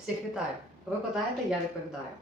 Всіх вітаю! Ви питаєте, я відповідаю.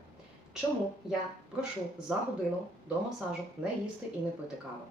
Чому я прошу за годину до масажу не їсти і не пити каву?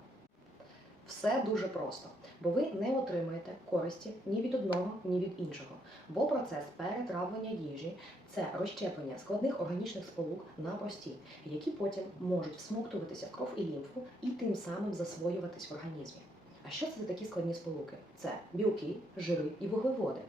Все дуже просто, бо ви не отримаєте користі ні від одного, ні від іншого. Бо процес перетравлення їжі це розщеплення складних органічних сполук на прості, які потім можуть всмоктуватися кров і лімфу і тим самим засвоюватись в організмі. А що це за такі складні сполуки? Це білки, жири і вуглеводи.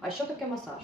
А що таке масаж?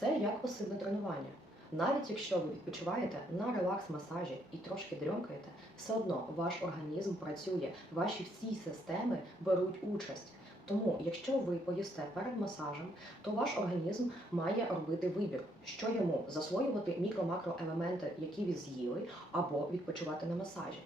Це як пасивне тренування. Навіть якщо ви відпочиваєте на релакс-масажі і трошки дрьомкаєте, все одно ваш організм працює, ваші всі системи беруть участь. Тому, якщо ви поїсте перед масажем, то ваш організм має робити вибір, що йому засвоювати мікро-макроелементи, які ви з'їли, або відпочивати на масажі.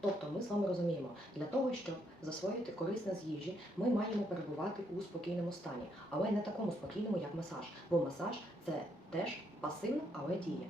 Тобто ми з вами розуміємо, для того, щоб засвоїти корисне з їжі, ми маємо перебувати у спокійному стані, але не такому спокійному, як масаж. Бо масаж це теж пасивна, але дія.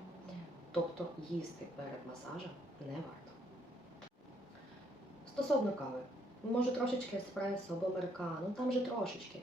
Тобто їсти перед масажем не варто. Стосовно кави, може трошечки еспресо або американо, там же трошечки.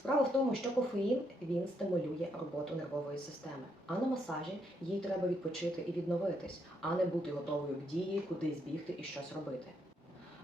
Справа в тому, що кофеїн він стимулює роботу нервової системи, а на масажі їй треба відпочити і відновитись, а не бути готовою к дії, кудись бігти і щось робити.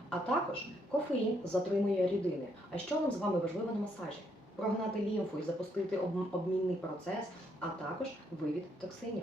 А також кофеїн затримує рідини. А що нам з вами важливо на масажі? Прогнати лімфу і запустити обмінний процес, а також вивід токсинів.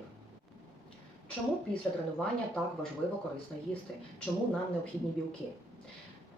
Чому після тренування так важливо корисно їсти? Чому нам необхідні білки?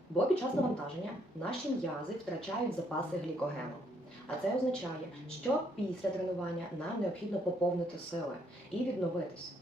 Бо під час навантаження наші м'язи втрачають запаси глікогену. А це означає, що після тренування нам необхідно поповнити сили і відновитись.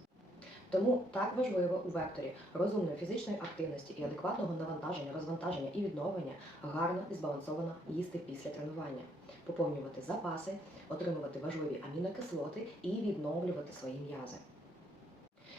Тому так важливо у векторі розумної фізичної активності і адекватного навантаження, розвантаження і відновлення гарно і збалансовано їсти після тренування, поповнювати запаси, отримувати важливі амінокислоти і відновлювати свої м'язи.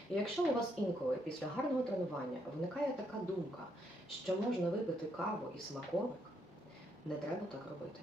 І якщо у вас інколи після гарного тренування виникає така думка, що можна випити каву і смаколик, не треба так робити.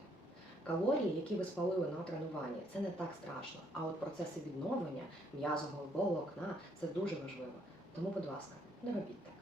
Калорії, які ви спалили на тренуванні, це не так страшно. А от процеси відновлення м'язового волокна це дуже важливо. Тому, будь ласка, не робіть так.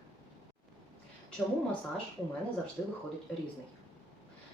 Чому масаж у мене завжди виходить різний?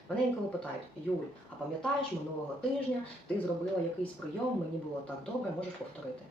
Мене інколи питають, Юль, а пам'ятаєш, минулого тижня ти зробила якийсь прийом, мені було так добре, можеш повторити?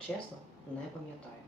Чесно, не пам'ятаю.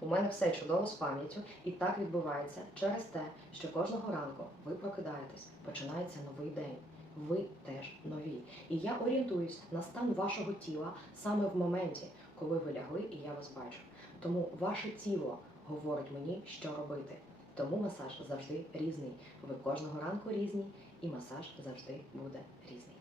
У мене все чудово з пам'яттю, і так відбувається через те, що кожного ранку ви прокидаєтесь, починається новий день. Ви теж нові. І я орієнтуюсь на стан вашого тіла саме в моменті, коли ви лягли, і я вас бачу. Тому ваше тіло говорить мені, що робити. Тому масаж завжди різний. Ви кожного ранку різні, і масаж завжди буде різний.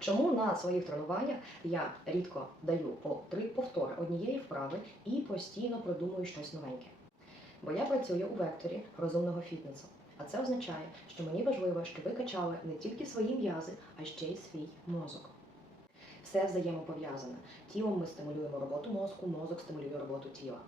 Чому на своїх тренуваннях я рідко даю по три повтори однієї вправи і постійно продумую щось новеньке? Бо я працюю у векторі розумного фітнесу. А це означає, що мені важливо, щоб ви качали не тільки свої м'язи, а ще й свій мозок. Все взаємопов'язане. Тілом ми стимулюємо роботу мозку, мозок стимулює роботу тіла.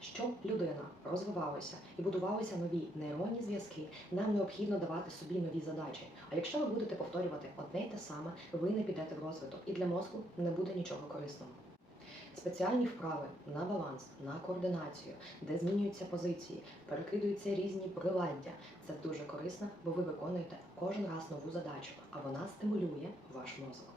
Щоб людина розвивалася і будувалися нові нейронні зв'язки, нам необхідно давати собі нові задачі. А якщо ви будете повторювати одне й те саме, ви не підете в розвиток, і для мозку не буде нічого корисного. Спеціальні вправи на баланс, на координацію, де змінюються позиції, перекидуються різні приладдя. Це дуже корисно, бо ви виконуєте кожен раз нову задачу, а вона стимулює ваш мозок.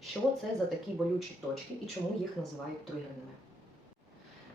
Що це за такі болючі точки і чому їх називають тригерними?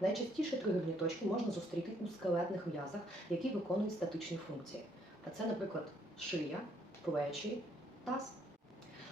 Найчастіше тригерні точки можна зустріти у скелетних м'язах, які виконують статичні функції. А це, наприклад, шия, плечі, таз.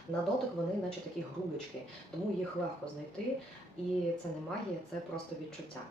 На дотик вони, наче такі грудочки, тому їх легко знайти, і це не магія, це просто відчуття.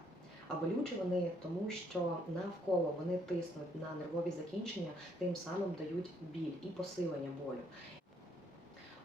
А болючі вони тому, що навколо вони тиснуть на нервові закінчення, тим самим дають біль і посилення болю.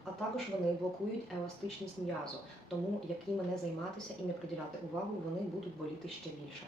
А також вони блокують еластичність м'язу, тому якими не займатися і не приділяти увагу, вони будуть боліти ще більше.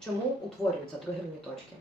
Чому утворюються тригерні точки?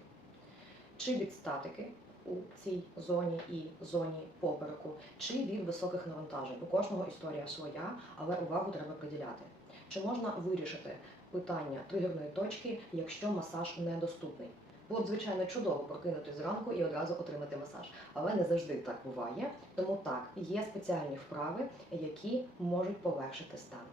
Чи від статики у цій зоні і зоні попереку, чи від високих навантажень? У кожного історія своя, але увагу треба приділяти. Чи можна вирішити питання тригерної точки, якщо масаж недоступний? Було б, звичайно, чудово прокинути зранку і одразу отримати масаж, але не завжди так буває. Тому так, є спеціальні вправи, які можуть полегшити стан.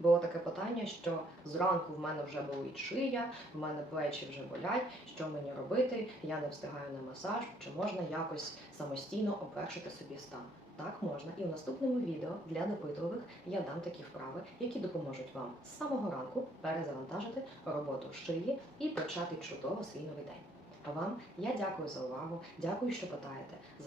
Було таке питання, що зранку в мене вже болить шия, в мене плечі вже болять. Що мені робити? Я не встигаю на масаж. Чи можна якось самостійно облегшити собі стан? Так можна, і у наступному відео для допитливих я дам такі вправи, які допоможуть вам з самого ранку перезавантажити роботу шиї і почати чудово свій новий день. А вам я дякую за увагу, дякую, що питаєте. З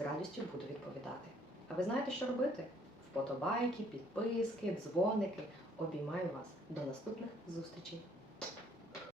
радістю буду відповідати. А ви знаєте, що робити? Вподобайки, підписки, дзвоники. Обіймаю вас. До наступних зустрічей!